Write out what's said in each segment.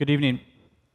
Good evening.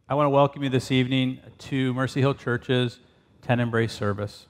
I want to welcome you this evening to Mercy Hill Church's Tenebrae service.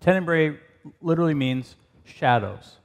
Tenebrae literally means shadows,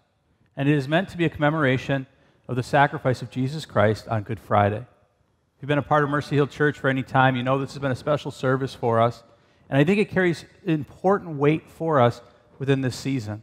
and it is meant to be a commemoration of the sacrifice of Jesus Christ on Good Friday. If you've been a part of Mercy Hill Church for any time, you know this has been a special service for us, and I think it carries important weight for us within this season.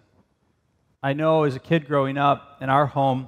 I know as a kid growing up in our home,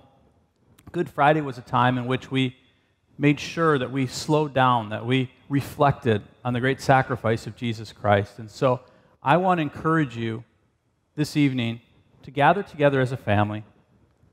Good Friday was a time in which we made sure that we slowed down, that we reflected on the great sacrifice of Jesus Christ. And so I want to encourage you this evening to gather together as a family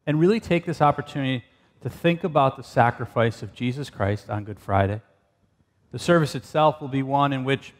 and really take this opportunity to think about the sacrifice of Jesus Christ on Good Friday. The service itself will be one in which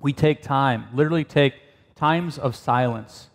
we take time, literally take times of silence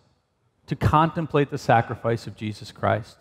to contemplate the sacrifice of Jesus Christ.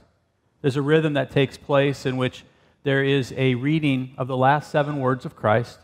There's a rhythm that takes place in which there is a reading of the last seven words of Christ,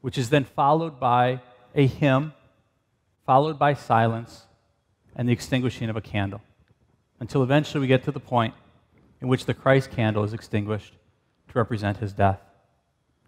which is then followed by a hymn, followed by silence, and the extinguishing of a candle, until eventually we get to the point in which the Christ candle is extinguished to represent his death.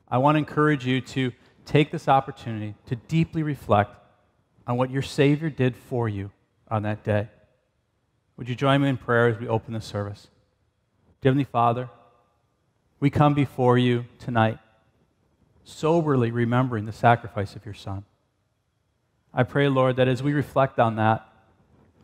I want to encourage you to take this opportunity to deeply reflect on what your Savior did for you on that day. Would you join me in prayer as we open the service? Heavenly Father, we come before you tonight, soberly remembering the sacrifice of your Son. I pray, Lord, that as we reflect on that,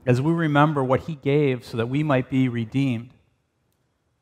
as we remember what He gave so that we might be redeemed,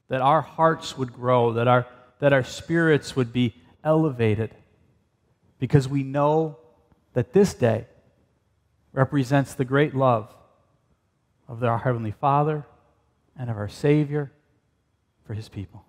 that our hearts would grow, that our, that our spirits would be elevated, because we know that this day represents the great love of our Heavenly Father and of our Savior for His people.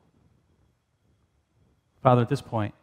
Father, at this point,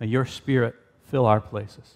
may your Spirit fill our places.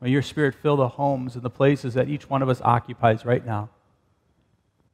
May your Spirit fill the homes and the places that each one of us occupies right now.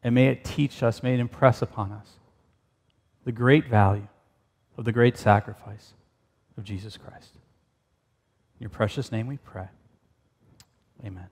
And may it teach us, may it impress upon us the great value of the great sacrifice of Jesus Christ. In your precious name we pray. Amen.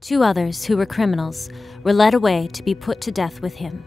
Two others, who were criminals, were led away to be put to death with him.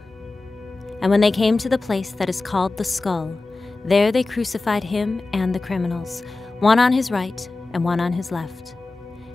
And when they came to the place that is called the skull, there they crucified him and the criminals, one on his right and one on his left.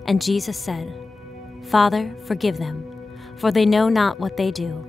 And Jesus said, Father, forgive them, for they know not what they do.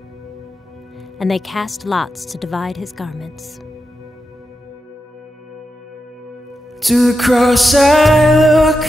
And they cast lots to divide his garments. To the cross I look,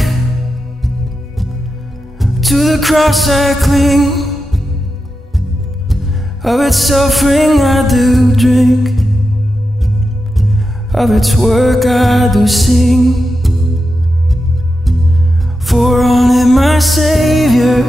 to the cross I cling. Of its suffering I do drink, of its work I do sing. For on it my Savior,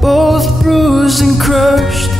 both bruised and crushed,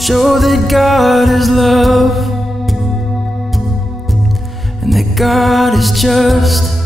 show that God is love and that God is just.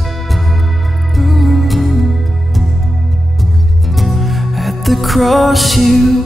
The cross you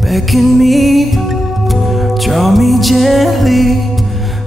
beckon me Draw me gently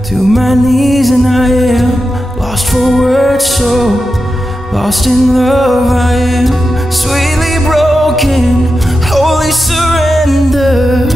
to my knees and I am lost for words so lost in love I am sweetly broken. Wholly surrendered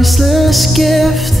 priceless gift.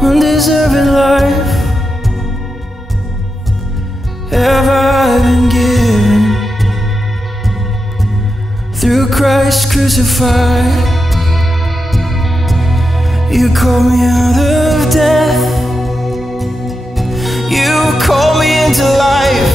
Undeserved life. Have I been given. Through Christ crucified. You call me out of death. You call me into life.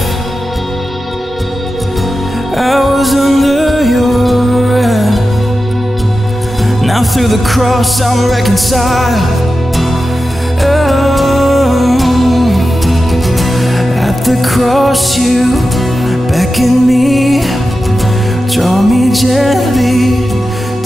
I was under through the cross I'm reconciled. Oh, at the cross you beckon me, draw me gently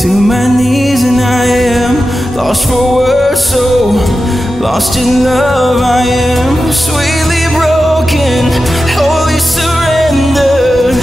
to my knees, and I am lost for words. So lost in love, I am sweetly broken, wholly surrendered.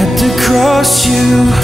At the cross you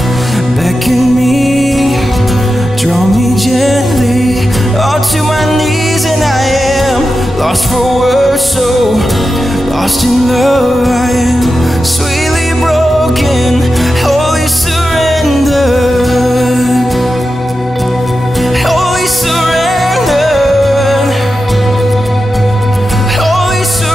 lost for words. So lost in love, I am sweetly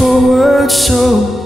am for words. So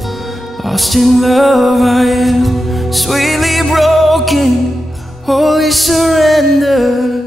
lost in love, I am sweetly broken. Holy surrender.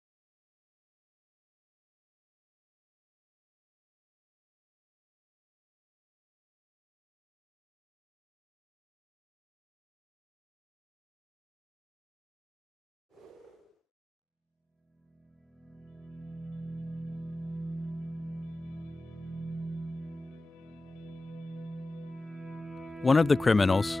One of the criminals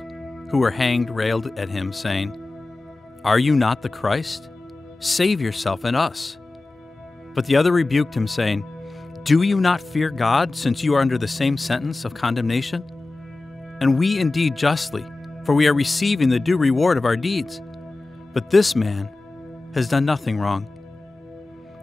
who were hanged railed at him, saying, Are you not the Christ? Save yourself and us. But the other rebuked him, saying, Do you not fear God, since you are under the same sentence of condemnation? And we indeed justly, for we are receiving the due reward of our deeds. But this man has done nothing wrong.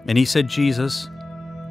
And he said, Jesus,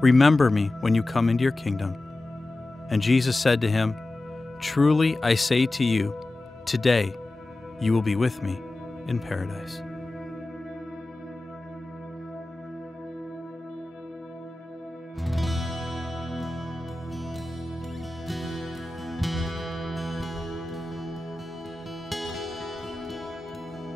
remember me when you come into your kingdom. And Jesus said to him, Truly I say to you, today you will be with me in paradise.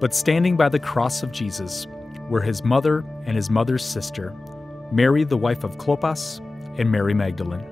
But standing by the cross of Jesus were his mother and his mother's sister, Mary, the wife of Clopas, and Mary Magdalene.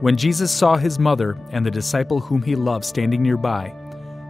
When Jesus saw his mother and the disciple whom he loved standing nearby,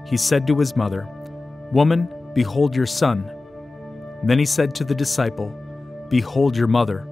he said to his mother, Woman, behold your son. Then he said to the disciple, Behold your mother.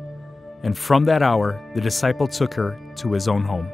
And from that hour, the disciple took her to his own home.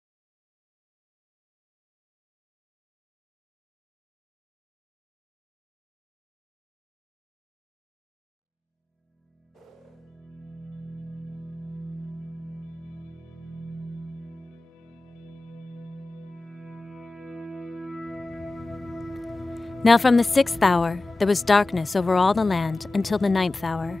Now from the sixth hour there was darkness over all the land until the ninth hour.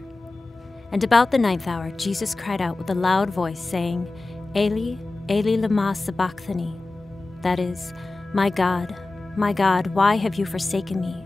And about the ninth hour Jesus cried out with a loud voice, saying, Eli, Eli lama sabachthani, that is, My God, my God, why have you forsaken me?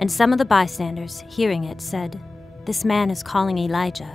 And some of the bystanders, hearing it, said, This man is calling Elijah.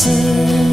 to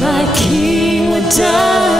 my king would die.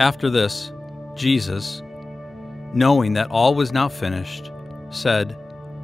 After this, Jesus, knowing that all was now finished, said,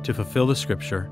to fulfill the scripture,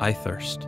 I thirst.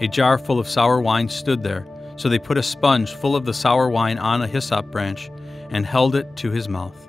A jar full of sour wine stood there, so they put a sponge full of the sour wine on a hyssop branch and held it to his mouth.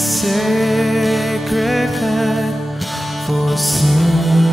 sacred for sin.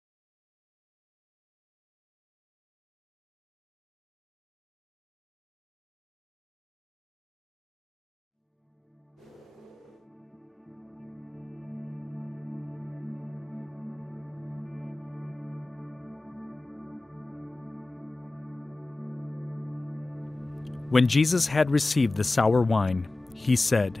When Jesus had received the sour wine, he said,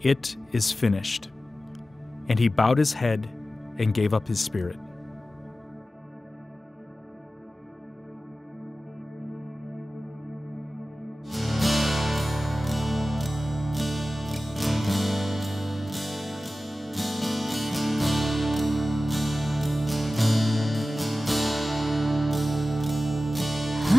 It is finished. And he bowed his head and gave up his spirit.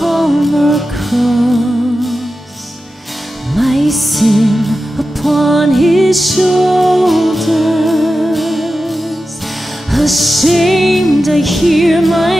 Upon the cross, my sin upon his shoulders. Ashamed, I hear my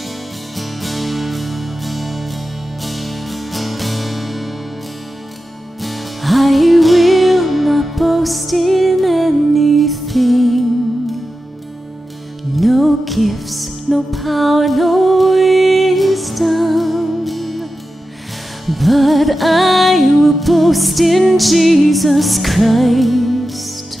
But I will boast in Jesus Christ,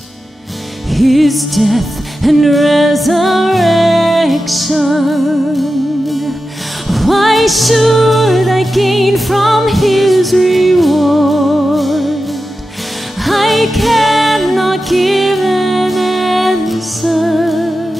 His death and resurrection. Why should I gain from His reward? I cannot give an answer.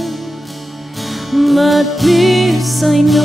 But this I know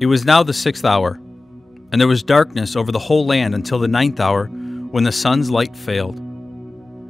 It was now the sixth hour, and there was darkness over the whole land until the ninth hour, when the sun's light failed.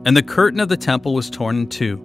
And the curtain of the temple was torn in two.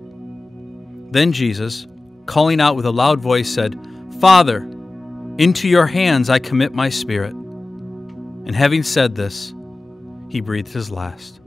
Then Jesus, calling out with a loud voice, said, Father, into your hands I commit my spirit. And having said this, he breathed his last.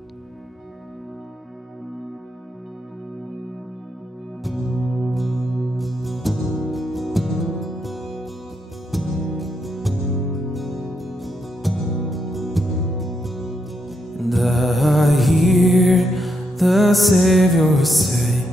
Savior say,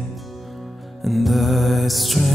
and thy strength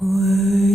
Word.